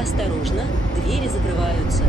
Осторожно, двери закрываются.